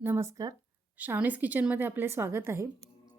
नमस्कार. श्रावणीज किचनमध्ये आपले स्वागत आहे.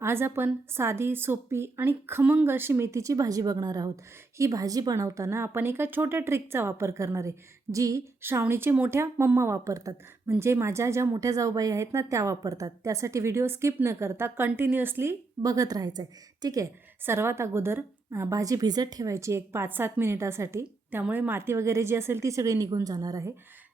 आज आपण साधी सोपी आणि खमंग अशी मेथीची भाजी बघणार आहोत. ही भाजी बनवताना आपण एका छोट्या ट्रिकचा वापर करणार आहे जी श्रावणीची मोठ्या मम्मा वापरतात. म्हणजे माझ्या ज्या मोठ्या जाऊबाई आहेत ना त्या वापरतात. त्यासाठी व्हिडिओ स्किप न करता कंटिन्युअसली बघत राहायचं आहे ठीक आहे? सर्वात अगोदर भाजी भिजत ठेवायची एक पाच सात मिनिटासाठी. त्यामुळे माती वगैरे जी असेल ती सगळी निघून जाणार आहे.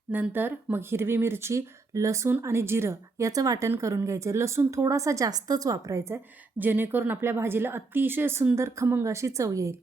नंतर मग हिरवी मिरची लसूण आणि जिरं याचं वाटण करून घ्यायचं. आहे लसूण थोडासा जास्तच वापरायचा आहे जेणेकरून आपल्या भाजीला अतिशय सुंदर खमंग अशी चव येईल.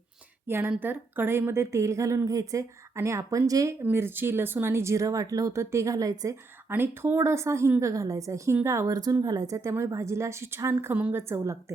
यानंतर कढईमध्ये तेल घालून घ्यायचे आणि आपण जे मिरची लसूण आणि जिरं वाटलं होतं ते घालायचे आणि थोडासा हिंग घालायचा. आहे हिंग आवर्जून घालायचा आहे त्यामुळे भाजीला अशी छान खमंग चव लागते.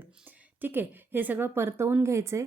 ठीक आहे हे सगळं परतवून घ्यायचं. आहे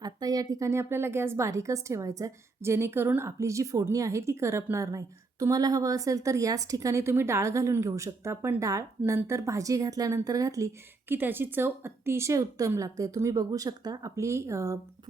आता या ठिकाणी आपल्याला गॅस बारीकच ठेवायचा आहे जेणेकरून आपली जी फोडणी आहे ती करपणार नाही. तुम्हाला हवं असेल तर याच ठिकाणी तुम्ही डाळ घालून घेऊ शकता. पण डाळ नंतर भाजी घातल्यानंतर घातली की त्याची चव अतिशय उत्तम लागते. तुम्ही बघू शकता आपली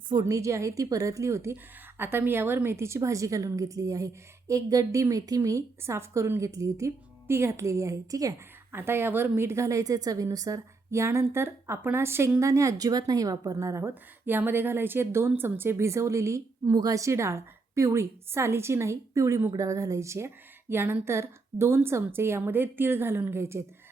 फोडणी जी आहे ती परतली होती. आता मी यावर मेथीची भाजी घालून घेतली आहे. एक गड्डी मेथी मी साफ करून घेतली होती. ती घातलेली आहे. ठीक आहे? आता यावर मीठ घालायचे चवीनुसार. यानंतर आपण आज शेंगदाणे अजिबात नाही वापरणार आहोत. यामध्ये घालायची आहे दोन चमचे भिजवलेली मुगाची डाळ. पिवळी सालीची नाही पिवळी मुगडाळ घालायची आहे. यानंतर दोन चमचे यामध्ये तीळ घालून घ्यायचे आहेत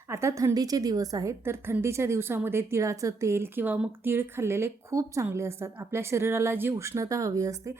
आता थंडीचे दिवस आहेत तर थंडीच्या दिवसामध्ये तिळाचं तेल किंवा मग तीळ खाल्लेले खूप चांगले असतात. आपल्या शरीराला जी उष्णता हवी असते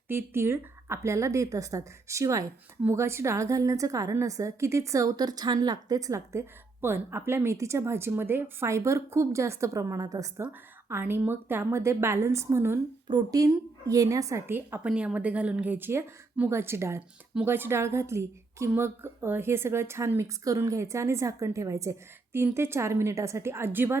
ती तीळ आपल्याला देत असतात. शिवाय मुगाची डाळ घालण्याचं कारण असं की ती चव तर छान लागतेच लागते पण आपल्या मेथीच्या भाजीमध्ये फायबर खूप जास्त प्रमाणात असतं आणि मग त्यामध्ये बॅलन्स म्हणून प्रोटीन येण्यासाठी आपण यामध्ये घालून घ्यायची आहे मुगाची डाळ. मुगाची डाळ घातली की मग हे सगळं छान मिक्स करून घ्यायचं आणि झाकण ठेवायचं आहे. तीन ते चार मिनिटासाठी अजिबात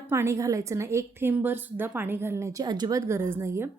पाणी घालायचं नाही. एक थेंबभरसुद्धा पाणी घालण्याची अजिबात गरज नाही आहे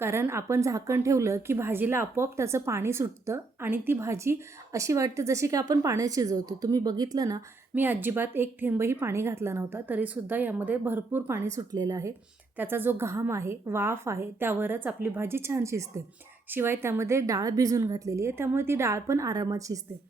कारण आपण झाकण ठेवलं की भाजीला आपोआप त्याचं पाणी सुटतं आणि ती भाजी अशी वाटते जशी की आपण पाण्यात शिजवतो. तुम्ही बघितलं ना मी अजिबात एक थेंबही पाणी घातला नव्हता तरीसुद्धा यामध्ये भरपूर पाणी सुटलेलं आहे. त्याचा जो घाम आहे वाफ आहे त्यावरच आपली भाजी छान शिजते. शिवाय त्यामध्ये डाळ भिजून घातलेली आहे त्यामुळे ती डाळ पण आरामात शिजते.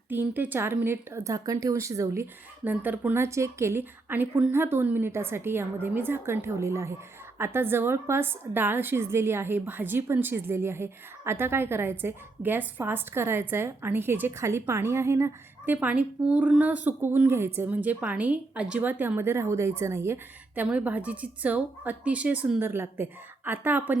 तीन ते चार मिनिट झाकण ठेवून शिजवली नंतर पुन्हा चेक केली आणि पुन्हा दोन मिनिटासाठी यामध्ये मी झाकण ठेवलेलं आहे. आता जवळपास डाळ शिजलेली आहे भाजी पण शिजलेली आहे. आता काय करायचं आहे गॅस फास्ट करायचा आहे आणि हे जे खाली पाणी आहे ना ते पाणी पूर्ण सुकवून घ्यायचं. आहे म्हणजे पाणी अजिबात यामध्ये राहू द्यायचं नाही आहे त्यामुळे भाजीची चव अतिशय सुंदर लागते. आता आपण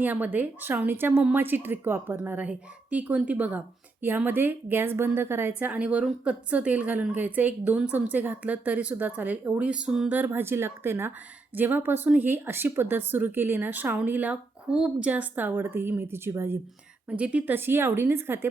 यामध्ये श्रावणीच्या मम्माची ट्रिक वापरणार आहे. ती कोणती बघा. यामध्ये गॅस बंद करायचा आणि वरून कच्चं तेल घालून घ्यायचं. एक दोन चमचे घातलं तरीसुद्धा चालेल. एवढी सुंदर भाजी लागते ना जेव्हापासून ही अशी पद्धत सुरू केली ना श्रावणीला खूप जास्त आवडते ही मेथीची भाजी. म्हणजे ती तशी आवडीनेच खाते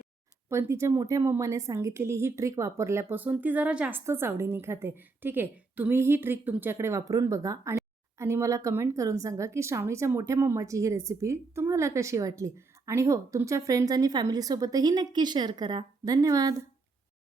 पण तिच्या मोठ्या मम्माने सांगितलेली ही ट्रिक वापरल्यापासून ती जरा जास्तच आवडीने खाते. ठीक आहे? तुम्ही ही ट्रिक तुमच्याकडे वापरून बघा आणि आणि मला कमेंट करून सांगा की श्रावणीच्या मोठ्या मम्माची ही रेसिपी तुम्हाला कशी वाटली? आणि हो तुमच्या फ्रेंड्स आणि फॅमिलीसोबतही नक्की शेअर करा. धन्यवाद!